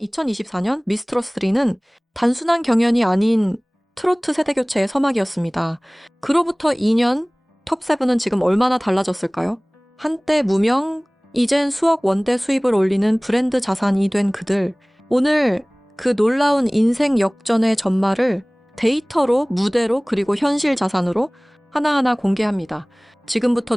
2024년 미스트롯3는 단순한 경연이 아닌 트로트 세대 교체의 서막이었습니다. 그로부터 2년 톱7은 지금 얼마나 달라졌을까요? 한때 무명, 이젠 수억 원대 수입을 올리는 브랜드 자산이 된 그들. 오늘 그 놀라운 인생 역전의 전말을 데이터로, 무대로, 그리고 현실 자산으로 하나하나 공개합니다. 지금부터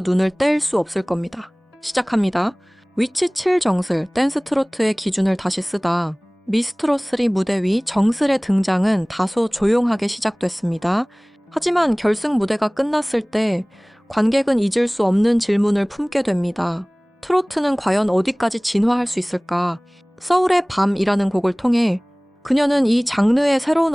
눈을 뗄 수 없을 겁니다. 시작합니다. 위치 7 정슬, 댄스 트로트의 기준을 다시 쓰다. 미스트롯 3 무대 위 정슬의 등장은 다소 조용하게 시작됐습니다. 하지만 결승 무대가 끝났을 때 관객은 잊을 수 없는 질문을 품게 됩니다. 트로트는 과연 어디까지 진화할 수 있을까? 서울의 밤이라는 곡을 통해 그녀는 이 장르의 새로운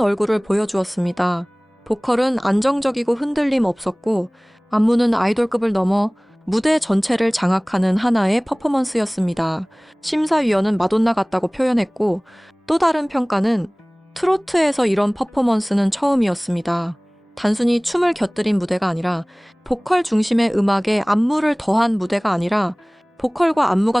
얼굴을 보여주었습니다. 보컬은 안정적이고 흔들림 없었고 안무는 아이돌급을 넘어 무대 전체를 장악하는 하나의 퍼포먼스였습니다. 심사위원은 마돈나 같다고 표현했고 또 다른 평가는 트로트에서 이런 퍼포먼스는 처음이었습니다. 단순히 춤을 곁들인 무대가 아니라 보컬 중심의 음악에 안무를 더한 무대가 아니라 보컬과 안무가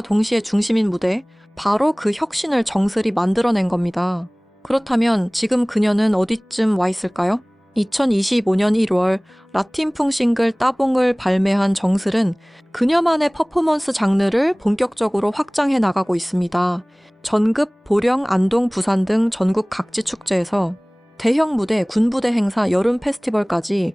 동시에 중심인 무대, 바로 그 혁신을 정슬이 만들어낸 겁니다. 그렇다면 지금 그녀는 어디쯤 와 있을까요? 2025년 1월 라틴풍 싱글 따봉을 발매한 정슬은 그녀만의 퍼포먼스 장르를 본격적으로 확장해 나가고 있습니다. 전급, 보령, 안동, 부산 등 전국 각지 축제에서 대형 무대, 군부대 행사, 여름 페스티벌까지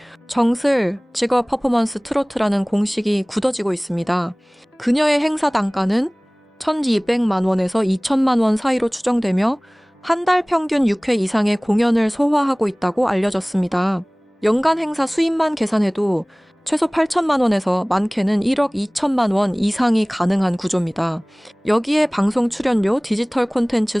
정슬, 직업 퍼포먼스 트로트라는 공식이 굳어지고 있습니다. 그녀의 행사 단가는 1200만 원에서 2천만 원 사이로 추정되며 한 달 평균 6회 이상의 공연을 소화하고 있다고 알려졌습니다. 연간 행사 수입만 계산해도 최소 8천만 원에서 많게는 1억 2천만 원 이상이 가능한 구조입니다. 여기에 방송 출연료, 디지털 콘텐츠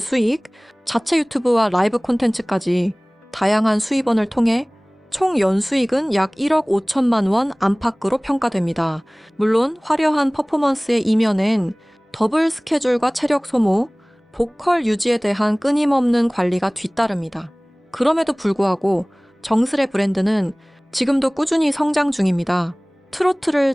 수익, 자체 유튜브와 라이브 콘텐츠까지 다양한 수입원을 통해 총 연수익은 약 1억 5천만 원 안팎으로 평가됩니다. 물론 화려한 퍼포먼스의 이면엔 더블 스케줄과 체력 소모, 보컬 유지에 대한 끊임없는 관리가 뒤따릅니다. 그럼에도 불구하고 정슬의 브랜드는 지금도 꾸준히 성장 중입니다. 트로트를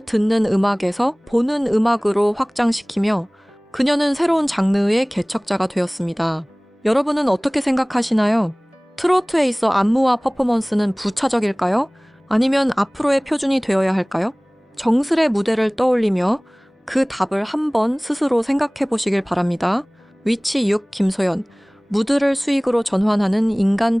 듣는 음악에서 보는 음악으로 확장시키며 그녀는 새로운 장르의 개척자가 되었습니다. 여러분은 어떻게 생각하시나요? 트로트에 있어 안무와 퍼포먼스는 부차적일까요? 아니면 앞으로의 표준이 되어야 할까요? 정슬의 무대를 떠올리며 그 답을 한번 스스로 생각해 보시길 바랍니다. 위치 6 김소연, 무드를 수익으로 전환하는 인간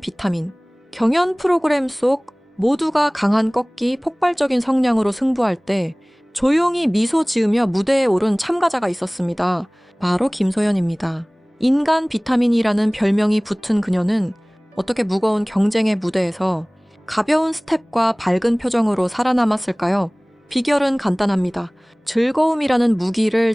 비타민. 경연 프로그램 속 모두가 강한 꺾기, 폭발적인 성량으로 승부할 때 조용히 미소 지으며 무대에 오른 참가자가 있었습니다. 바로 김소연입니다. 인간 비타민이라는 별명이 붙은 그녀는 어떻게 무거운 경쟁의 무대에서 가벼운 스텝과 밝은 표정으로 살아남았을까요? 비결은 간단합니다. 즐거움이라는 무기를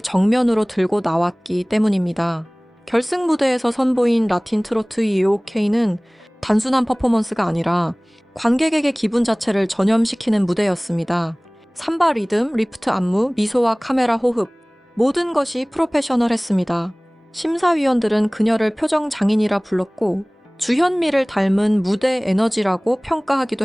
정면으로 들고 나왔기 때문입니다. 결승 무대에서 선보인 라틴 트로트 EOK는 단순한 퍼포먼스가 아니라 관객에게 기분 자체를 전염시키는 무대였습니다. 삼바 리듬, 리프트 안무, 미소와 카메라 호흡, 모든 것이 프로페셔널했습니다. 심사위원들은 그녀를 표정 장인이라 불렀고 주현미를 닮은 무대 에너지라고 평가하기도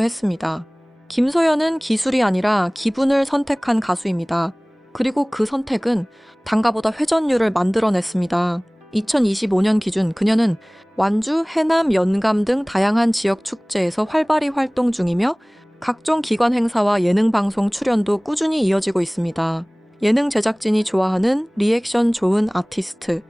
했습니다. 김소연은 기술이 아니라 기분을 선택한 가수입니다. 그리고 그 선택은 단가보다 회전율을 만들어냈습니다. 2025년 기준 그녀는 완주, 해남, 연감 등 다양한 지역 축제에서 활발히 활동 중이며 각종 기관 행사와 예능 방송 출연도 꾸준히 이어지고 있습니다. 예능 제작진이 좋아하는 리액션 좋은 아티스트,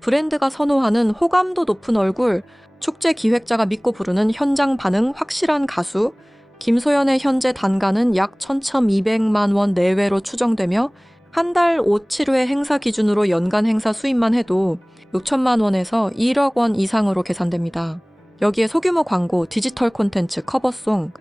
브랜드가 선호하는 호감도 높은 얼굴, 축제 기획자가 믿고 부르는 현장 반응 확실한 가수, 김소연의 현재 단가는 약 1,200만 원 내외로 추정되며 한 달 5, 7회 행사 기준으로 연간 행사 수입만 해도 6천만 원에서 1억 원 이상으로 계산됩니다. 여기에 소규모 광고, 디지털 콘텐츠, 커버송,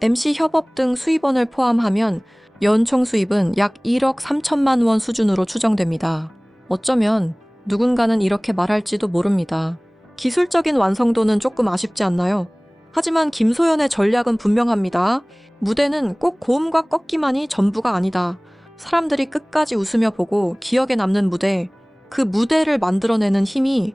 MC 협업 등 수입원을 포함하면 연총 수입은 약 1억 3천만 원 수준으로 추정됩니다. 어쩌면 누군가는 이렇게 말할지도 모릅니다. 기술적인 완성도는 조금 아쉽지 않나요? 하지만 김소연의 전략은 분명합니다. 무대는 꼭 고음과 꺾기만이 전부가 아니다. 사람들이 끝까지 웃으며 보고 기억에 남는 무대, 그 무대를 만들어내는 힘이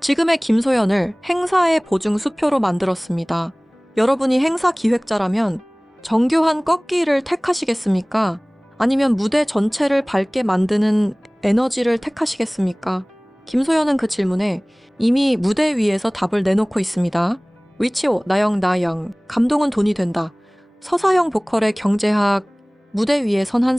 지금의 김소연을 행사의 보증 수표로 만들었습니다. 여러분이 행사 기획자라면 정교한 꺾기를 택하시겠습니까? 아니면 무대 전체를 밝게 만드는 에너지를 택하시겠습니까? 김소연은 그 질문에 이미 무대 위에서 답을 내놓고 있습니다. 위치오, 나영, 나영. 감동은 돈이 된다. 서사형 보컬의 경제학, 무대 위에 선 한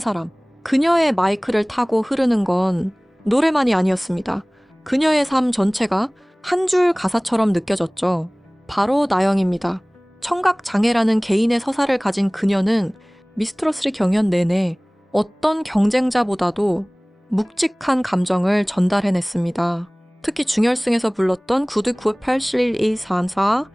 사람. 그녀의 마이크를 타고 흐르는 건 노래만이 아니었습니다. 그녀의 삶 전체가 한 줄 가사처럼 느껴졌죠. 바로 나영입니다. 청각 장애라는 개인의 서사를 가진 그녀는 미스트로스리 경연 내내 어떤 경쟁자보다도 묵직한 감정을 전달해냈습니다. 특히 중열승에서 불렀던 구드 987144.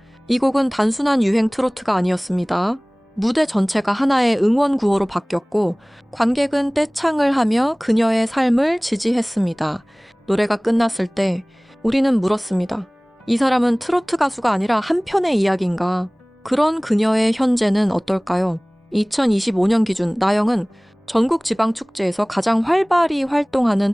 이 곡은 단순한 유행 트로트가 아니었습니다. 무대 전체가 하나의 응원 구호로 바뀌었고 관객은 떼창을 하며 그녀의 삶을 지지했습니다. 노래가 끝났을 때 우리는 물었습니다. 이 사람은 트로트 가수가 아니라 한 편의 이야기인가? 그런 그녀의 현재는 어떨까요? 2025년 기준 나영은 전국 지방 축제에서 가장 활발히 활동하는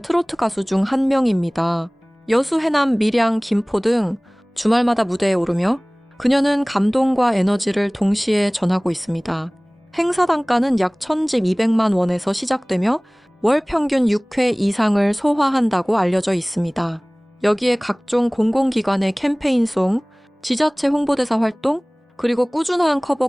트로트 가수 중 한 명입니다. 여수, 해남, 밀양, 김포 등 주말마다 무대에 오르며 그녀는 감동과 에너지를 동시에 전하고 있습니다. 행사 단가는 약 1,200만 원에서 시작되며 월 평균 6회 이상을 소화한다고 알려져 있습니다. 여기에 각종 공공기관의 캠페인송, 지자체 홍보대사 활동, 그리고 꾸준한 커버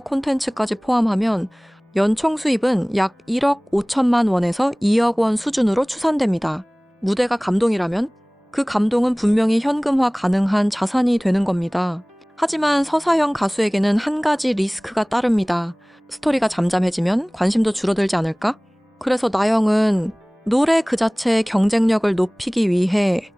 콘텐츠까지 포함하면 연총 수입은 약 1억 5천만 원에서 2억 원 수준으로 추산됩니다. 무대가 감동이라면 그 감동은 분명히 현금화 가능한 자산이 되는 겁니다. 하지만 서사형 가수에게는 한 가지 리스크가 따릅니다. 스토리가 잠잠해지면 관심도 줄어들지 않을까? 그래서 나영은 노래 그 자체의 경쟁력을 높이기 위해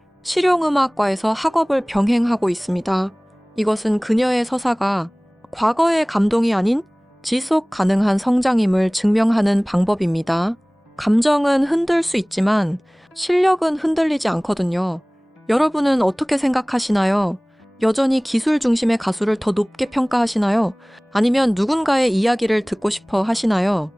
실용음악과에서 학업을 병행하고 있습니다. 이것은 그녀의 서사가 과거의 감동이 아닌 지속 가능한 성장임을 증명하는 방법입니다. 감정은 흔들 수 있지만 실력은 흔들리지 않거든요. 여러분은 어떻게 생각하시나요? 여전히 기술 중심의 가수를 더 높게 평가하시나요? 아니면 누군가의 이야기를 듣고 싶어 하시나요?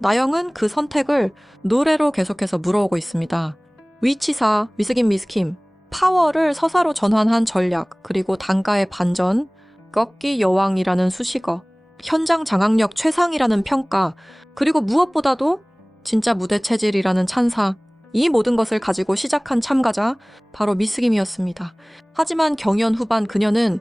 나영은 그 선택을 노래로 계속해서 물어오고 있습니다. 위치사, 미스김 미스킴, 파워를 서사로 전환한 전략, 그리고 단가의 반전, 꺾기 여왕이라는 수식어, 현장 장악력 최상이라는 평가, 그리고 무엇보다도 진짜 무대 체질이라는 찬사, 이 모든 것을 가지고 시작한 참가자, 바로 미스 김이었습니다. 하지만 경연 후반 그녀는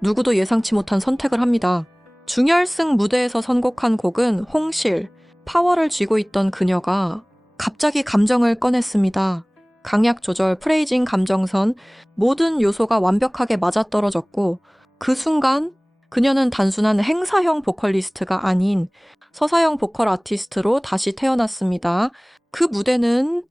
누구도 예상치 못한 선택을 합니다. 중열승 무대에서 선곡한 곡은 홍실, 파워를 쥐고 있던 그녀가 갑자기 감정을 꺼냈습니다. 강약 조절, 프레이징 감정선, 모든 요소가 완벽하게 맞아떨어졌고, 그 순간 그녀는 단순한 행사형 보컬리스트가 아닌 서사형 보컬 아티스트로 다시 태어났습니다. 그 무대는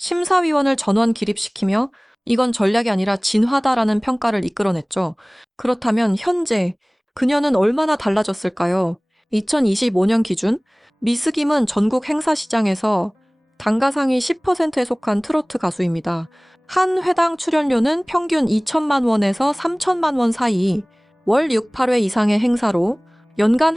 심사위원을 전원 기립시키며 이건 전략이 아니라 진화다라는 평가를 이끌어냈죠. 그렇다면 현재 그녀는 얼마나 달라졌을까요? 2025년 기준 미스김은 전국 행사 시장에서 단가 상위 10%에 속한 트로트 가수입니다. 한 회당 출연료는 평균 2천만 원에서 3천만 원 사이, 월 6, 8회 이상의 행사로 연간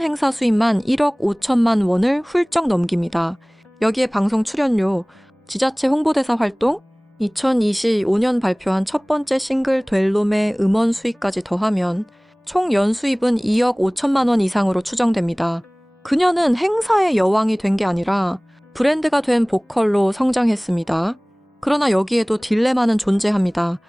행사 수입만 1억 5천만 원을 훌쩍 넘깁니다. 여기에 방송 출연료, 지자체 홍보대사 활동, 2025년 발표한 첫 번째 싱글 델롬의 음원 수익까지 더하면 총 연수입은 2억 5천만 원 이상으로 추정됩니다. 그녀는 행사의 여왕이 된 게 아니라 브랜드가 된 보컬로 성장했습니다. 그러나 여기에도 딜레마는 존재합니다.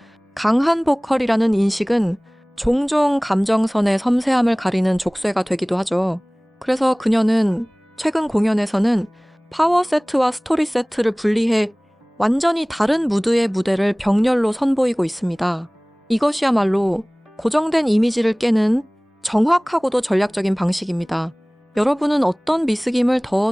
강한 보컬이라는 인식은 종종 감정선의 섬세함을 가리는 족쇄가 되기도 하죠. 그래서 그녀는 최근 공연에서는 파워 세트와 스토리 세트를 분리해 완전히 다른 무드의 무대를 병렬로 선보이고 있습니다. 이것이야말로 고정된 이미지를 깨는 정확하고도 전략적인 방식입니다. 여러분은 어떤 미스김을 더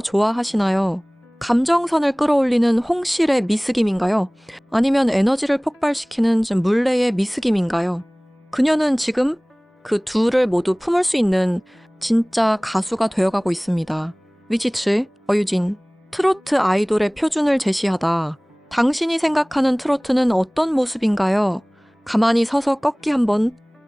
좋아하시나요? 감정선을 끌어올리는 홍실의 미스김인가요? 아니면 에너지를 폭발시키는 좀 물레의 미스김인가요? 그녀는 지금 그 둘을 모두 품을 수 있는 진짜 가수가 되어가고 있습니다. 위치츠, 어유진, 트로트 아이돌의 표준을 제시하다. 당신이 생각하는 트로트는 어떤 모습인가요? 가만히 서서 꺾기 한번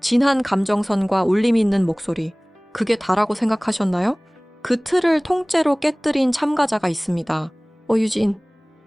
진한 감정선과 울림 있는 목소리. 그게 다라고 생각하셨나요? 그 틀을 통째로 깨뜨린 참가자가 있습니다. 오유진.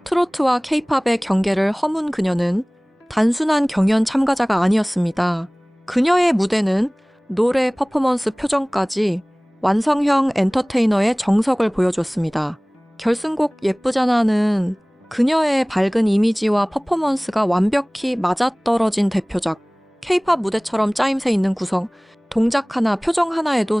트로트와 케이팝의 경계를 허문 그녀는 단순한 경연 참가자가 아니었습니다. 그녀의 무대는 노래, 퍼포먼스, 표정까지 완성형 엔터테이너의 정석을 보여줬습니다. 결승곡 예쁘잖아는 그녀의 밝은 이미지와 퍼포먼스가 완벽히 맞아떨어진 대표작. 케이팝 무대처럼 짜임새 있는 구성, 동작 하나, 표정 하나에도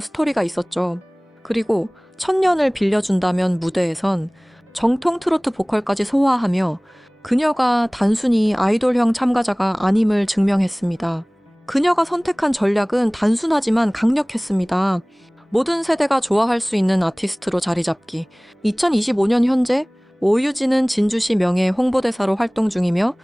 스토리가 있었죠. 그리고 천년을 빌려준다면 무대에선 정통 트로트 보컬까지 소화하며 그녀가 단순히 아이돌형 참가자가 아님을 증명했습니다. 그녀가 선택한 전략은 단순하지만 강력했습니다. 모든 세대가 좋아할 수 있는 아티스트로 자리 잡기. 2025년 현재 오유진은 진주시 명예 홍보대사로 활동 중이며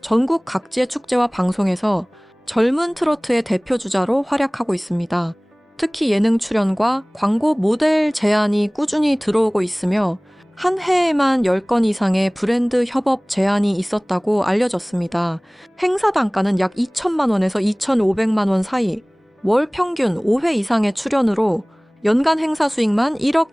전국 각지의 축제와 방송에서 젊은 트로트의 대표 주자로 활약하고 있습니다. 특히 예능 출연과 광고 모델 제안이 꾸준히 들어오고 있으며 한 해에만 10건 이상의 브랜드 협업 제안이 있었다고 알려졌습니다. 행사 단가는 약 2천만 원에서 2,500만 원 사이, 월 평균 5회 이상의 출연으로 연간 행사 수익만 1억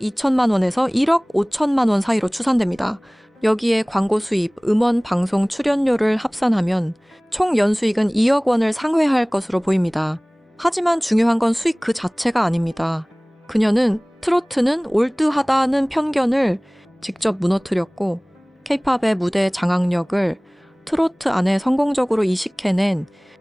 2천만 원에서 1억 5천만 원 사이로 추산됩니다. 여기에 광고 수입, 음원 방송 출연료를 합산하면 총 연수익은 2억 원을 상회할 것으로 보입니다. 하지만 중요한 건 수익 그 자체가 아닙니다. 그녀는 트로트는 올드하다는 편견을 직접 무너뜨렸고 케이팝의 무대 장악력을 트로트 안에 성공적으로 이식해낸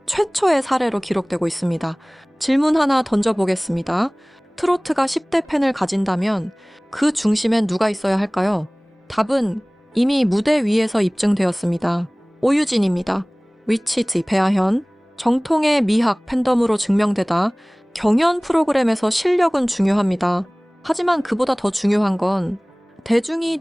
최초의 사례로 기록되고 있습니다. 질문 하나 던져보겠습니다. 트로트가 10대 팬을 가진다면 그 중심엔 누가 있어야 할까요? 답은 이미 무대 위에서 입증되었습니다. 오유진입니다. 위치트 배아현, 정통의 미학 팬덤으로 증명되다 경연 프로그램에서 실력은 중요합니다. 하지만 그보다 더 중요한 건 대중이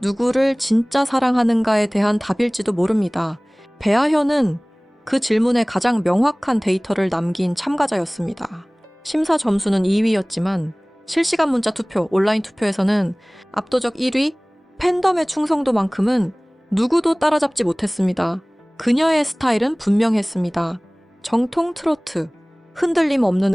누구를 진짜 사랑하는가에 대한 답일지도 모릅니다. 배아현은 그 질문에 가장 명확한 데이터를 남긴 참가자였습니다. 심사 점수는 2위였지만 실시간 문자 투표, 온라인 투표에서는 압도적 1위, 팬덤의 충성도만큼은 누구도 따라잡지 못했습니다. 그녀의 스타일은 분명했습니다. 정통 트로트, 흔들림 없는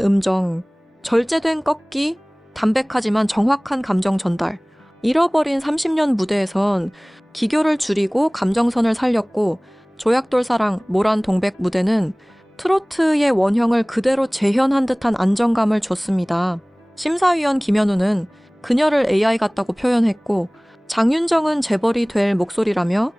음정, 절제된 꺾기, 담백하지만 정확한 감정 전달. 잃어버린 30년 무대에선 기교를 줄이고 감정선을 살렸고 조약돌 사랑, 모란 동백 무대는 트로트의 원형을 그대로 재현한 듯한 안정감을 줬습니다. 심사위원 김현우는 그녀를 AI 같다고 표현했고 장윤정은 재벌이 될 목소리라며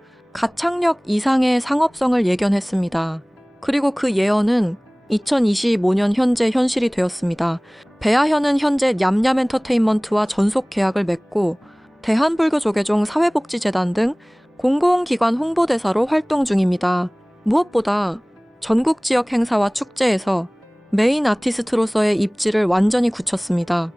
가창력 이상의 상업성을 예견했습니다. 그리고 그 예언은 2025년 현재 현실이 되었습니다. 배아현은 현재 냠냠 엔터테인먼트와 전속 계약을 맺고 대한불교조계종 사회복지재단 등 공공기관 홍보대사로 활동 중입니다. 무엇보다 전국 지역 행사와 축제에서 메인 아티스트로서의 입지를 완전히 굳혔습니다.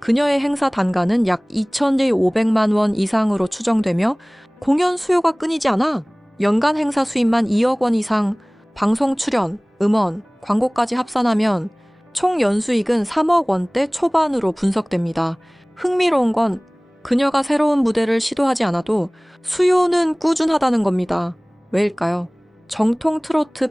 그녀의 행사 단가는 약 2,500만 원 이상으로 추정되며 공연 수요가 끊이지 않아 연간 행사 수입만 2억 원 이상, 방송 출연, 음원, 광고까지 합산하면 총 연수익은 3억 원대 초반으로 분석됩니다. 흥미로운 건 그녀가 새로운 무대를 시도하지 않아도 수요는 꾸준하다는 겁니다. 왜일까요? 정통 트로트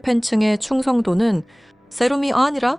팬층의 충성도는 세rum이 아니라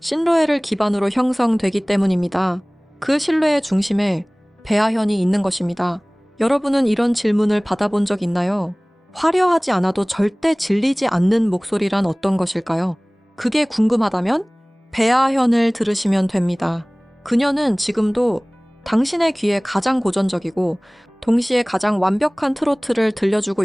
신뢰를 기반으로 형성되기 때문입니다. 그 신뢰의 중심에 배아현이 있는 것입니다. 여러분은 이런 질문을 받아본 적 있나요? 화려하지 않아도 절대 질리지 않는 목소리란 어떤 것일까요? 그게 궁금하다면 배아현을 들으시면 됩니다. 그녀는 지금도 당신의 귀에 가장 고전적이고 동시에 가장 완벽한 트로트를 들려주고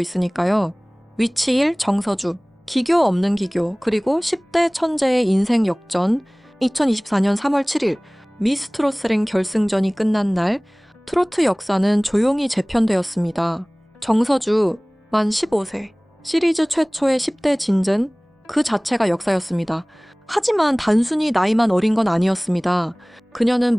있으니까요. 위치 1 정서주, 기교 없는 기교, 그리고 10대 천재의 인생 역전, 2024년 3월 7일 미스 트로스랭 결승전이 끝난 날 트로트 역사는 조용히 재편되었습니다. 정서주 만 15세 시리즈 최초의 10대 진전 그 자체가 역사였습니다. 하지만 단순히 나이만 어린 건 아니었습니다. 그녀는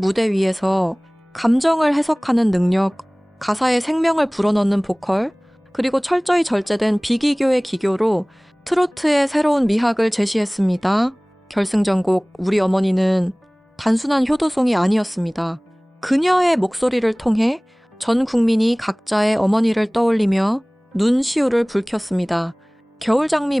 무대 위에서 감정을 해석하는 능력, 가사에 생명을 불어넣는 보컬, 그리고 철저히 절제된 비기교의 기교로 트로트의 새로운 미학을 제시했습니다. 결승전곡 우리 어머니는 단순한 효도송이 아니었습니다. 그녀의 목소리를 통해 전 국민이 각자의 어머니를 떠올리며 눈시울을 붉혔습니다. 겨울장미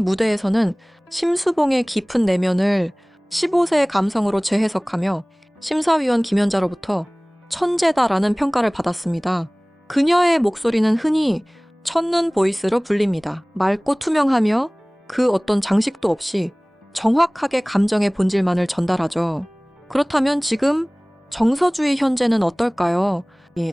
무대에서는 심수봉의 깊은 내면을 15세의 감성으로 재해석하며 심사위원 김연자로부터 천재다라는 평가를 받았습니다. 그녀의 목소리는 흔히 첫눈 보이스로 불립니다. 맑고 투명하며 그 어떤 장식도 없이 정확하게 감정의 본질만을 전달하죠. 그렇다면 지금 정서주의 현재는 어떨까요? 예,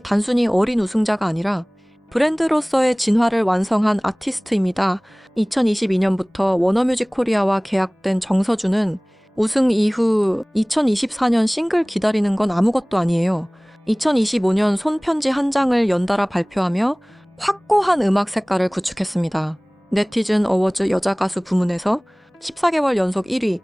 단순히 어린 우승자가 아니라 브랜드로서의 진화를 완성한 아티스트입니다. 2022년부터 워너뮤직 코리아와 계약된 정서준은 우승 이후 2024년 싱글 기다리는 건 아무것도 아니에요. 2025년 손편지 한 장을 연달아 발표하며 확고한 음악 색깔을 구축했습니다. 네티즌 어워즈 여자 가수 부문에서 14개월 연속 1위,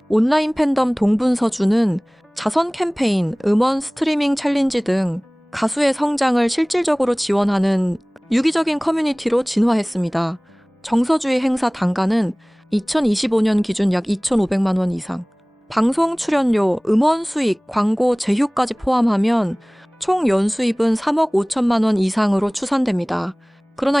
온라인 팬덤 동분서주는 자선 캠페인, 음원 스트리밍 챌린지 등 가수의 성장을 실질적으로 지원하는 유기적인 커뮤니티로 진화했습니다. 정서주의 행사 단가는 2025년 기준 약 2,500만 원 이상, 방송 출연료, 음원 수익, 광고 제휴까지 포함하면 총 연수입은 3억 5천만 원 이상으로 추산됩니다. 그러나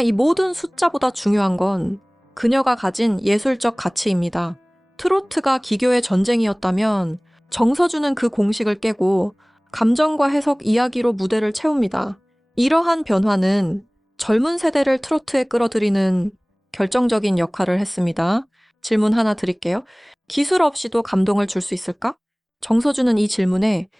이 모든 숫자보다 중요한 건 그녀가 가진 예술적 가치입니다. 트로트가 기교의 전쟁이었다면 정서주는 그 공식을 깨고 감정과 해석 이야기로 무대를 채웁니다. 이러한 변화는 젊은 세대를 트로트에 끌어들이는 결정적인 역할을 했습니다. 질문 하나 드릴게요. 기술 없이도 감동을 줄 수 있을까? 정서주는 이 질문에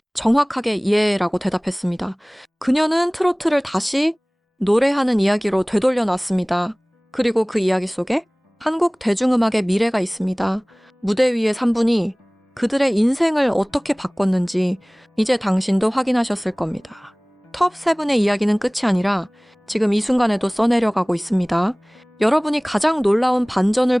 정확하게 예라고 대답했습니다. 그녀는 트로트를 다시 노래하는 이야기로 되돌려 놨습니다. 그리고 그 이야기 속에 한국 대중음악의 미래가 있습니다. 무대 위의 3분이 그들의 인생을 어떻게 바꿨는지 이제 당신도 확인하셨을 겁니다. 톱 7의 이야기는 끝이 아니라 지금 이 순간에도 써내려가고 있습니다. 여러분이 가장 놀라운 반전을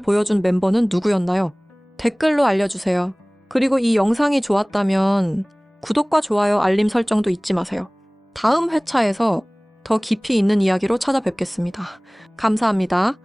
보여준 멤버는 누구였나요? 댓글로 알려주세요. 그리고 이 영상이 좋았다면 구독과 좋아요, 알림 설정도 잊지 마세요. 다음 회차에서 더 깊이 있는 이야기로 찾아뵙겠습니다. 감사합니다.